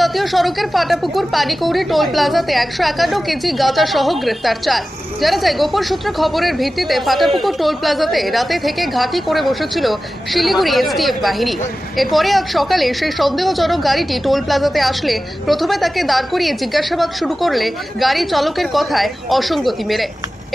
জাতীয় সড়কের ফাটাপুকুর পানিকৌড়ি টোল প্লাজাতে একশো একান্ন কেজি গাঁজা সহ গ্রেফতার চার। জানা যায়, গোপন সূত্রে খবরের ভিত্তিতে ফাটাপুকুর টোল প্লাজাতে রাতে থেকে ঘাঁটি করে বসেছিল শিলিগুড়ি এসটিএফ বাহিনী। এরপরে আজ সকালে সেই সন্দেহজনক গাড়িটি টোল প্লাজাতে আসলে প্রথমে তাকে দাঁড় করিয়ে জিজ্ঞাসাবাদ শুরু করলে গাড়ি চালকের কথায় অসঙ্গতি মেলে।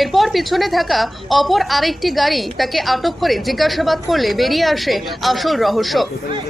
এরপর পিছনে থাকা অপর আরেকটি গাড়ি তাকে আটক করে জিজ্ঞাসাবাদ করলে বেরিয়ে আসে আসল রহস্য।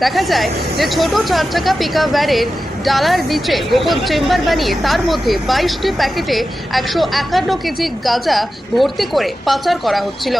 দেখা যায় যে ছোট চার চাকা পিকআপ ভ্যানের ডালার নিচে গোপন চেম্বার বানিয়ে তার মধ্যে বাইশটি প্যাকেটে একশো একান্ন কেজি গাঁজা ভর্তি করে পাচার করা হচ্ছিল।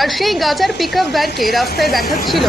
আর সেই গাঁজার পিকআপ ভ্যানকে রাস্তায় দেখাচ্ছিল।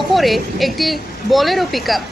ওপরে একটি বলেরো পিকআপ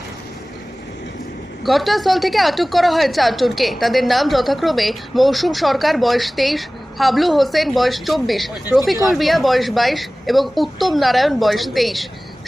ঘটনাস্থল থেকে আটক করা হয় চারজনকে। তাদের নাম যথাক্রমে মৌসুম সরকার, বয়স তেইশ, হাবলু হোসেন, বয়স চব্বিশ, রফিকুল মিয়া, বয়স বাইশ এবং উত্তম নারায়ণ, বয়স তেইশ।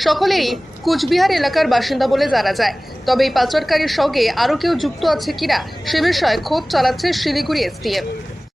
সকলেরই কুচবিহার এলাকার বাসিন্দা বলে জানা যায়। তবে এই পাচারকারীর সঙ্গে আরও কেউ যুক্ত আছে কিনা সে বিষয়ে খোঁজ চালাচ্ছে শিলিগুড়ি এসটিএফ